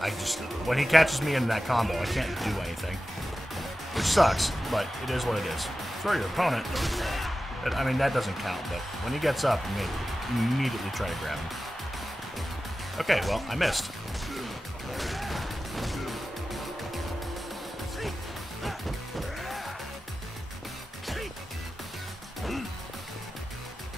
I just when he catches me in that combo, I can't do anything, which sucks. But it is what it is. Throw your opponent. I mean that doesn't count, but when he gets up, may immediately try to grab him. Okay, well I missed.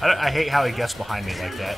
I, I hate how he gets behind me like that.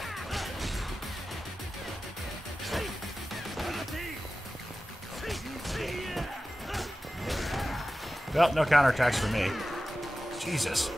Well, no counterattacks for me. Jesus.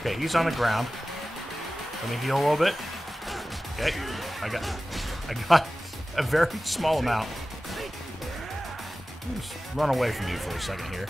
Okay, he's on the ground. Let me heal a little bit. Okay, I got, I got a very small amount. Run away from you for a second here.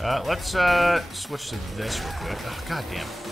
Uh, let's uh, switch to this real quick. Oh, God damn.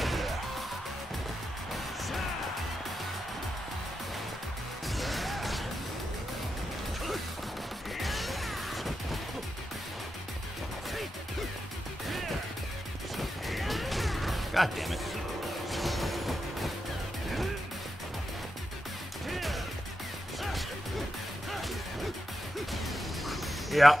Yeah.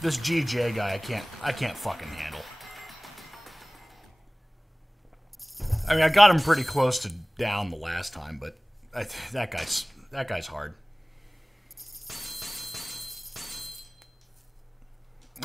This GJ guy, I can't, I can't fucking handle. I mean, I got him pretty close to down the last time, but I, that guy's, that guy's hard.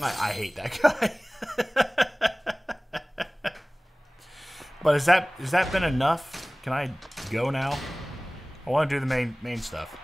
I, I hate that guy. but is that, is that been enough? Can I go now? I want to do the main, main stuff.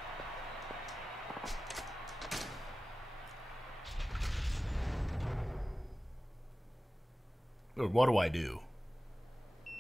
Or what do I do?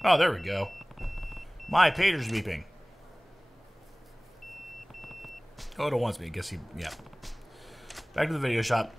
Oh, there we go. My pager's beeping. Oh, Oda wants me. I guess he... Yeah. Back to the video shop.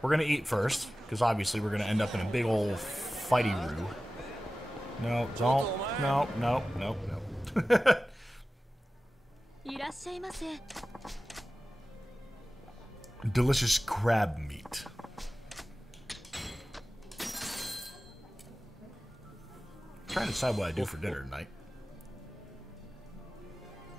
We're going to eat first, because obviously we're going to end up in a big old fighty roo. No, don't. No, no, no, no. Delicious crab meat. I'm trying to decide what I do for dinner tonight.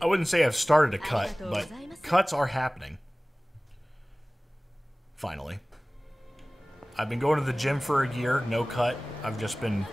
I wouldn't say I've started a cut, but cuts are happening. Finally. I've been going to the gym for a year, no cut. I've just been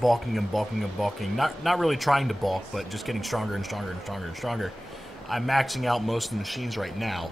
bulking and bulking and bulking. Not not really trying to bulk, but just getting stronger and stronger and stronger and stronger. I'm maxing out most of the machines right now.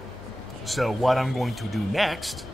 So what I'm going to do next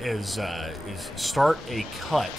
is uh, is start a cut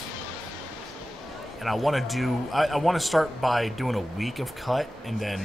and I want to do I, I want to start by doing a week of cut and then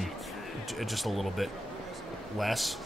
just a little bit less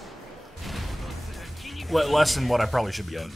Le- less than what I probably should be doing.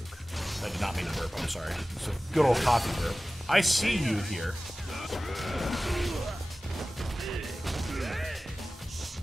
I did not mean to burp. I'm sorry. It's a good old coffee burp. I see you here.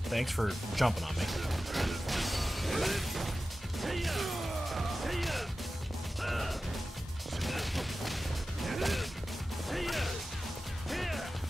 Thanks for jumping on me.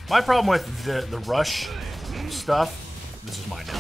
My problem with the the rush stuff. This is mine now.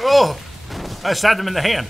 Oh! I stabbed him in the hand.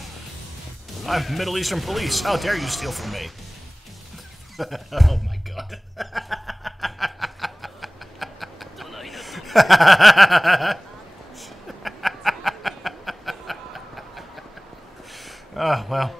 I'm Middle Eastern police. How dare you steal from me? oh my god. oh well.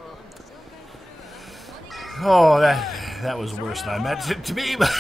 Oh, that that was worse than I meant it to be, but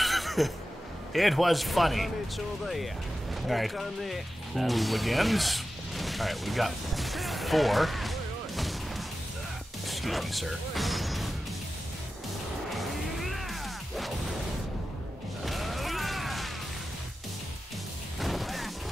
it was funny. All right, hooligans. All right, we got four. Excuse me, sir.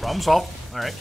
Problem solved. All right.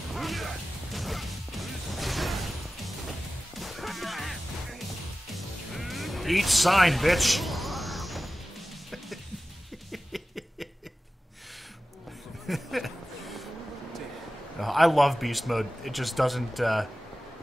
Each sign, bitch. I love beast mode. It just doesn't uh,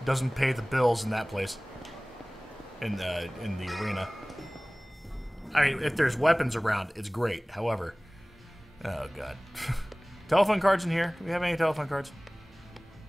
doesn't pay the bills in that place in the in the arena. I mean, if there's weapons around, it's great. However, oh god, telephone cards in here. Do we have any telephone cards?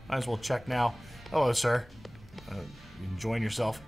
Might as well check now. Hello, sir. Uh, enjoying yourself.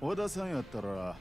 Oda-san 小田さんやったら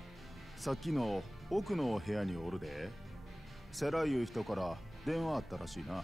さっきの奥の部屋におるで世良いう人から電話あったらしいな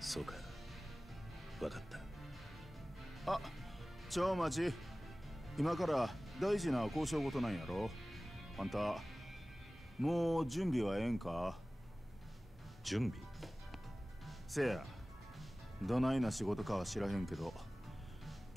そうか分かったあ超待ち今から大事な交渉事なんやろ。あんたもう準備はええんか？準備？せや。どないな仕事かは知らへんけど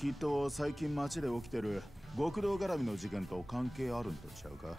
きっと最近街で起きてる極道絡みの事件と関係あるんとちゃうか？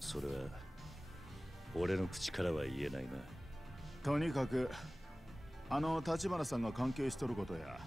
それは俺の口からは言えないな。とにかくあの立花さんが関係しとることや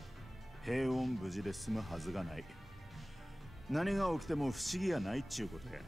平穏無事で済むはずがない何が起きても不思議やないっちゅうことや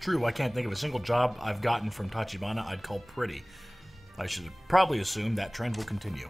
True, I can't think of a single job I've gotten from Tachibana I'd call pretty. I should probably assume that trend will continue.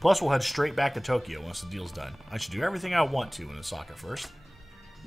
Plus, we'll head straight back to Tokyo once the deal's done. I should do everything I want to in Osaka first.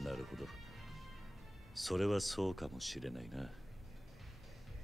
なるほどそれはそうかもしれないな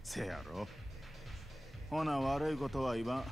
せやろほな悪いことは言わん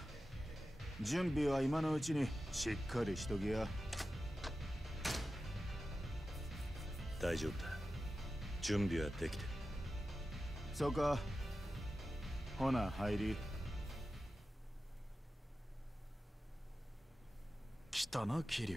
準備は今のうちにしっかりしときや。大丈夫だ。準備はできてる。そうか。ほな入り。来たな桐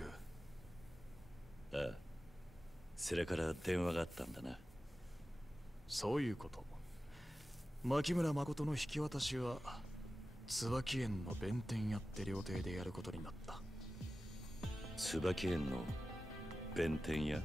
生。ああ。それから電話があったんだな。そういうこと。牧村誠の引き渡しは椿園の弁天屋って料亭でやることになった。椿園の弁天屋？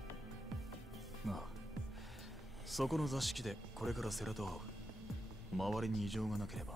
なあそこの座敷でこれから世良と会う。周りに異常がなければ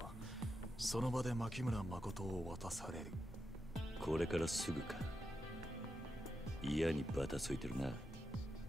その場で牧村誠を渡される。これからすぐか。嫌にバタついてるな。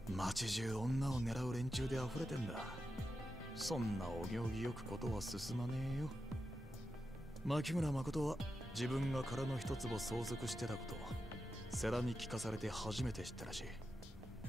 街中女を狙う連中で溢れてんだ。そんなお行儀よくことは進まねえよ牧村誠は自分が殻の一坪相続してたこと世良に聞かされて初めて知ったらしい。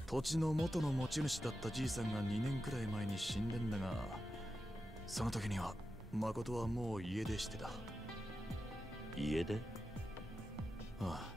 土地の元の持ち主だったじいさんが2年くらい前に死んでんだがその時には誠はもう家出してた。あ家であ。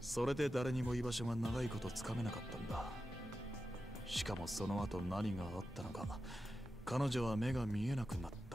それで誰にも居場所が長いことつかめなかったんだ。しかもその後何があったのか彼女は目が見えなくなった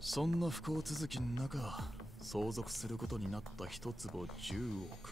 そんな不幸続きの中相続することになった一坪10億。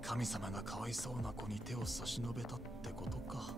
神様がかわいそうな子に手を差し伸べたってことか。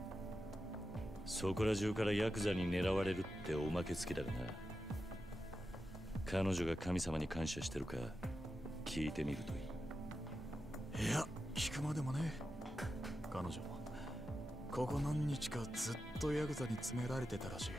そこら中からヤクザに狙われるっておまけつきだがな。彼女が神様に感謝してるか聞いてみるといい。いや聞くまでもね彼女ここ何日かずっとヤクザに詰められてたらしい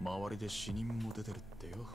周りで死人も出てるってよ。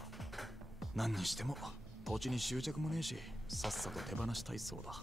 何にしても土地に執着もねえしさっさと手放したいそうだ。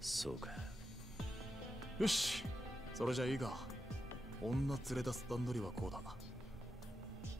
そうか。よしそれじゃいいか。女連れ出す段取りはこうだ。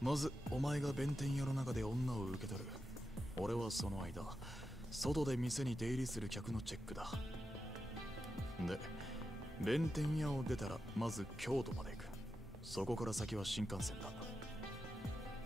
まずお前が弁天屋の中で女を受け取る。俺はその間外で店に出入りする客のチェックだ。で弁天屋を出たらまず京都までそこから先は新幹線だ。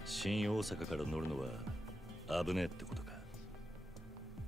新大阪から乗るのは危ねえってことか。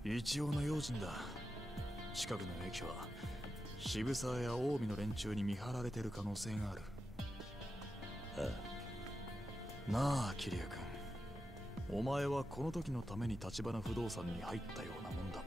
一応の用心だ。近くの駅は渋沢や近江の連中に見張られてる可能性がある。あなあ桐生君。お前はこの時のために立花不動産に入ったようなもんだ。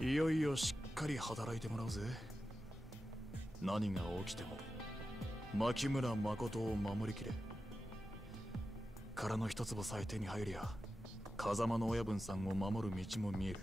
いよいよしっかり働いてもらうぜ。何が起きても牧村誠を守りきれ。殻の一坪さえ手に入りゃ風間の親分さんを守る道も見える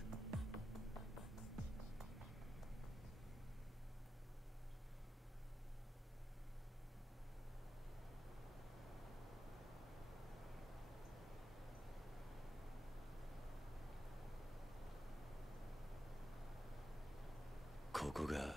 ここが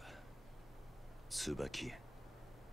椿園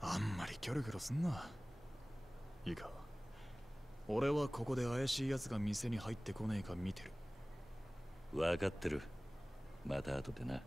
あんまりキョロキョロすんな。いいか。俺はここで怪しい奴が店に入ってこねえか見てる。分かってる。また後でな。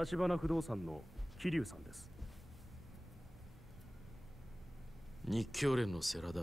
立花不動産の桐生さんです。日教連の世良だ。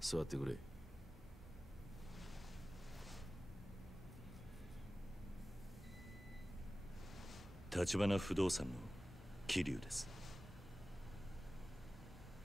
座ってくれ。立花不動産の桐生です。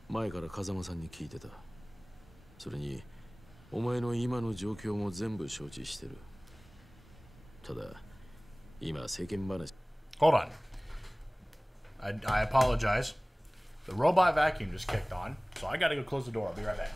前から風間さんに聞いてた。それにお前の今の状況も全部承知してる。ただ今世間話 Hold on. I, I apologize. The robot vacuum just kicked on, so I gotta go close the door. I'll be right back.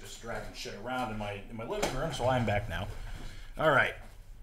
Just dragging shit around in my in my living room, so I'm back now. All right,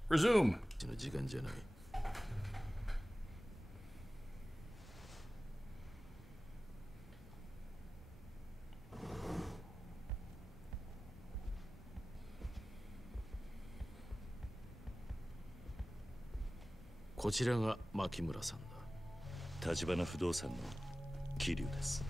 resume. の時間じゃないこちらが牧村さんだ立花不動産の桐生です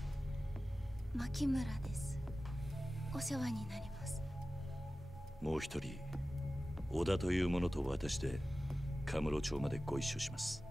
牧村ですお世話になります。もう一人小田という者と私でカムロ町までご一緒します。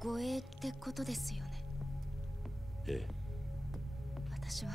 護衛ってことですよね。ええ。私は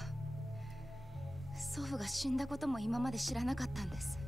祖父が死んだことも今まで知らなかったんです。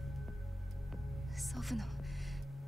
祖父の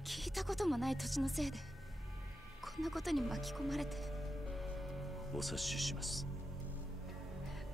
聞いたこともない土地のせいでこんなことに巻き込まれて。お察しします。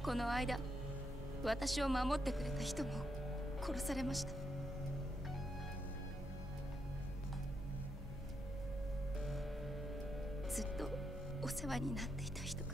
この間私を守ってくれた人も殺されました。ずっとお世話になっていた人が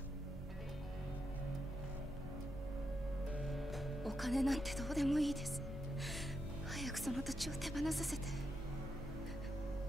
お金なんてどうでもいいです。早くその土地を手放させて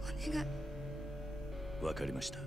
お願い。わかりました。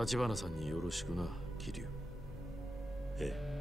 立花さんによろしくな桐生。ええ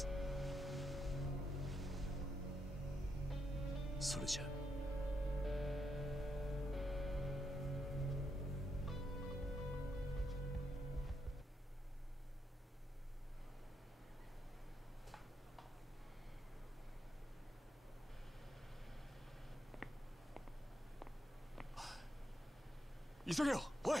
急げよ。おい。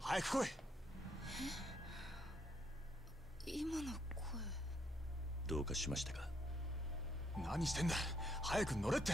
早く来い。今の声。どうかしましたか？何してんだ。早く乗れって。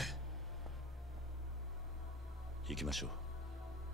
行きましょ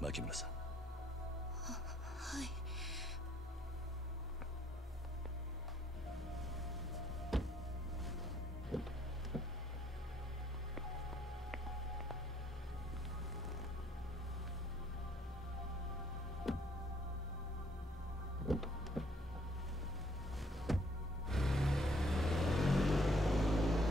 う牧村さん。はい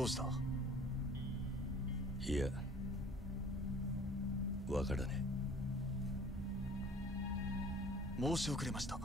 どうした？いやわからね申し遅れました。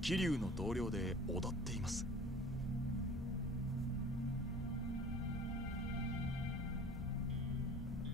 桐生の同僚で小田っています。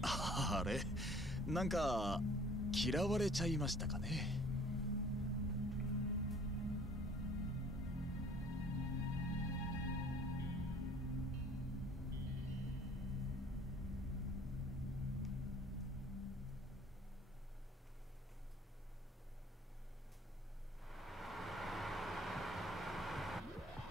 あれ？なんか嫌われちゃいましたかね？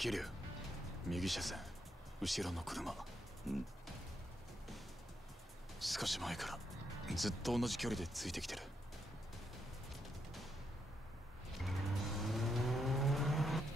桐生右車線。後ろの車。少し前から。ずっと同じ距離でついてきてる。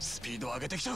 スピード上げてきた。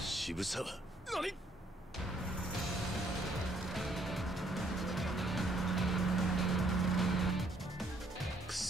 渋沢。何？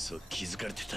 くそ気づかれてた。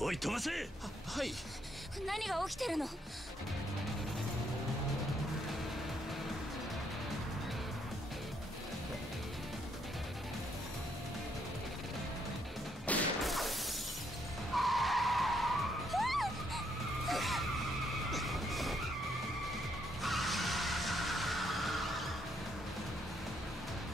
おい飛ばせはい。何が起きてるの？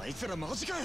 あいつらマジかよ。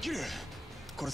キルこれ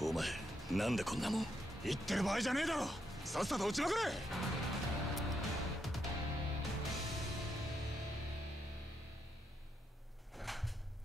お前なんでこんなもん？言ってる場合じゃねえだろ。さっさと撃ちまくれ。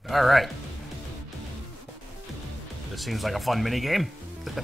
All right. Seems like a fun mini game.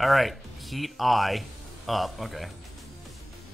All right, Heat Eye up. Okay,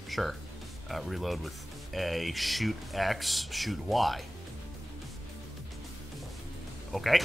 sure. Uh, reload with A. Shoot X. Shoot Y. Okay.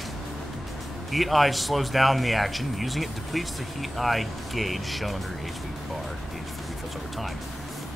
Heat Eye slows down the action. Using it depletes the Heat Eye gauge shown under HP bar. HP refills over time.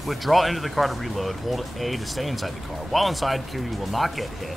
Withdraw into the car to reload. Hold A to stay inside the car. While inside, Kiryu will not get hit,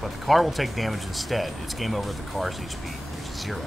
but the car will take damage instead. It's game over if the car's HP reaches zero.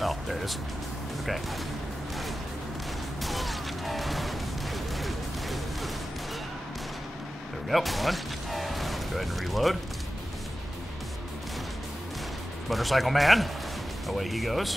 Oh, there it is. Okay. There we go. One. Go ahead and reload. Motorcycle man. Away he goes.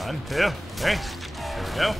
One, two, three. There we go.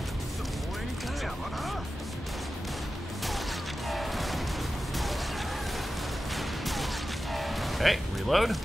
Okay, reload.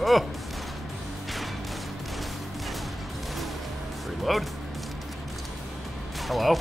Oh! Reload. Hello.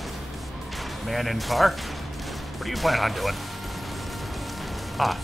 Man in car. What do you plan on doing? Ah.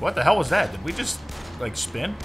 What the hell was that? Did we just, like, spin?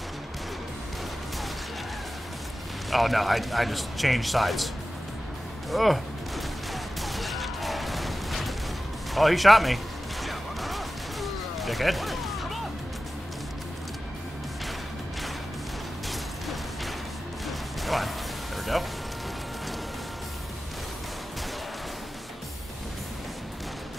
Oh no, I, I just changed sides. Ugh. Oh, he shot me. Dickhead. Come on. There we go.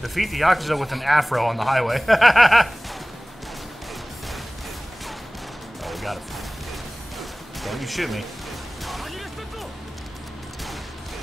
Defeat the Yakuza with an afro on the highway. oh, we got it. Don't you shoot me.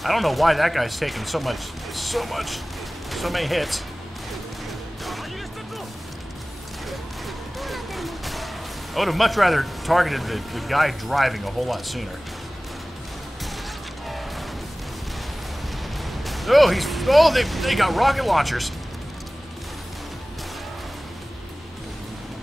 I don't know why that guy's taking so much, so much, so many hits. I would have much rather targeted the, the guy driving a whole lot sooner. Oh, he's. Oh, they, they got rocket launchers.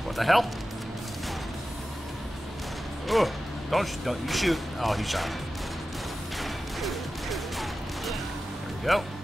What the hell? Oh, don't don't you shoot? Oh, he shot. There we go.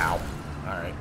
Ow. Alright.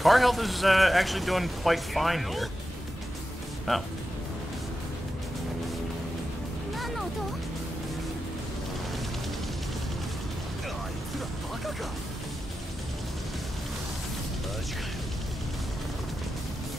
Car health is uh, actually doing quite fine here. Oh.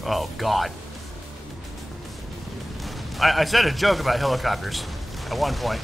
Oh, God. I, I said a joke about helicopters at one point.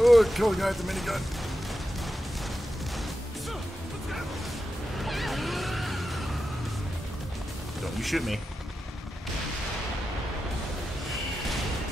Oh, kill the guy with the minigun. Don't you shoot me.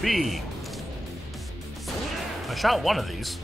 B. I shot one of these.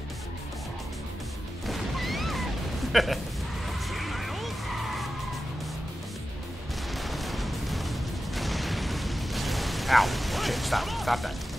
Ow. Shit, stop. Stop that.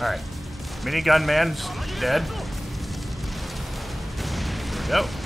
Alright. Minigun man's dead. There we go.